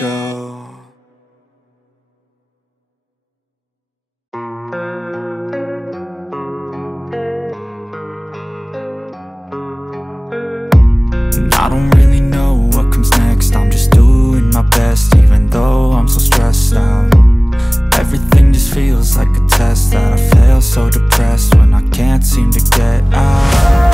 a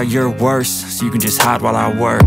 I desire your worst, so you can just hide while I work.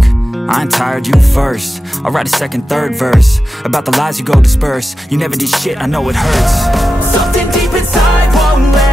I ain't tired, you first. I'll write a second, third verse About the lies you go disperse. You never did shit, I know it hurts. Something deep inside won't let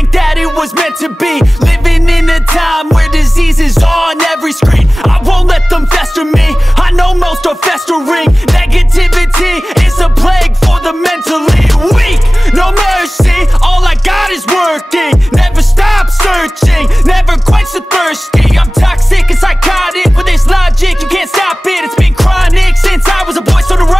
that it was meant to be. Living in a time where disease is on every screen. I won't let them fester me. I know most are festering. Negativity is a plague for the mentally weak. No mercy, all I got is working. Never stop searching, never quench the thirsty. I'm toxic and psychotic with this logic. You can't stop it, it's been chronic Since I was a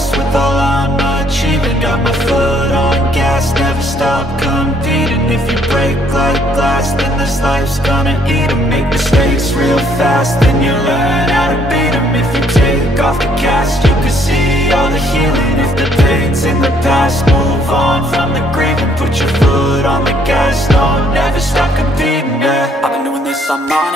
past with all I'm achieving Got my foot on gas, never stop competing If you break like glass, then this life's gonna eat 'em. Make mistakes real fast, then you learn how to beat beat 'em. If you take off the cast, you can see all the healing. If the pain's in the past, move on from the grave And put your foot on the gas, no, never stop competing, yeah. I've been doing this, I'm on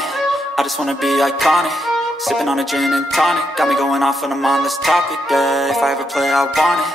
it. I just wanna be iconic Sipping on a gin and tonic Got me going off when I'm on this topic, yeah. If I ever play, I want it.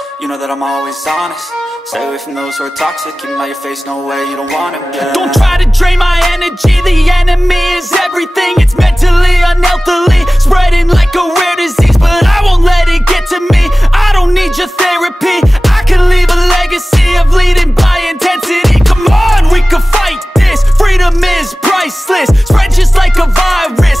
You know that I'm always honest. Stay away from those who are toxic Keep 'em out your face, no way, you don't want 'em, yeah. Don't try to drain my energy The enemy is everything. It's mentally, unhealthily Spreading like a rare disease But I won't let it get to me. I don't need your therapy. I can leave a legacy Of leading by intensity. Come on, we can fight this. Freedom is priceless. Spread just like a virus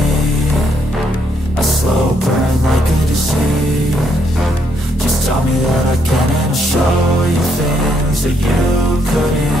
slow burn like a disease. Just tell me that I can and I'll show you things that you couldn't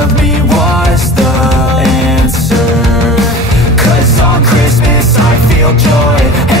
feel joy.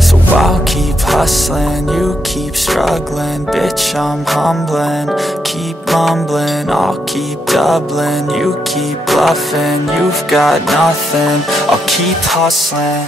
So I'll keep hustling, you keep struggling. Bitch, I'm humbling, keep mumbling I'll keep doubling, you keep bluffing You've got nothing, I'll keep hustling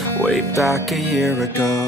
Way back a year ago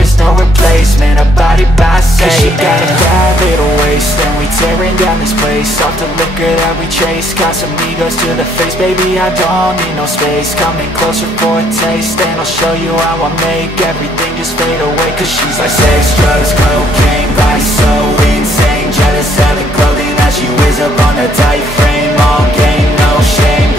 is no replacement, a body by Cause she got a bad little waist And we tearing down this place. Off the liquor that we chase Got some egos to the face. Baby, I don't need no space. Coming closer for a taste And I'll show you how I make Everything just fade away. Cause she's like sex, drugs, cocaine Body so insane. Jealous of the clothing that she wears up on a tight frame. All game, no shame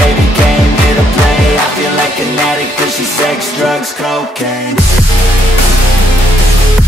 Baby came here to play. I feel like an addict Cause she's sex, drugs, cocaine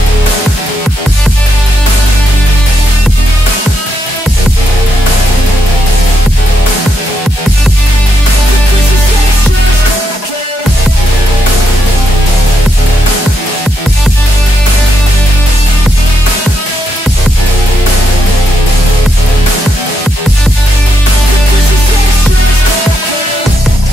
Thank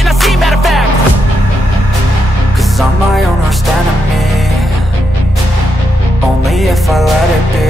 Want I see, matter of fact. Cause I'm my own worst enemy. Only if I let it be.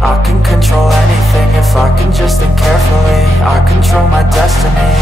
I can control anything if I can just think carefully. I control my destiny.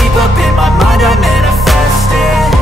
Deep up in my mind I manifest it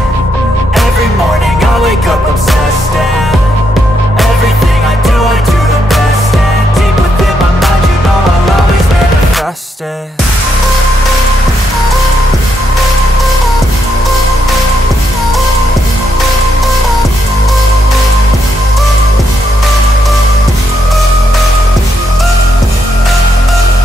Every morning I wake up obsessed. And Everything I do I do the best. And deep within my mind you know I'll always manifest it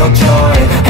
Your joy.